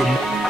system.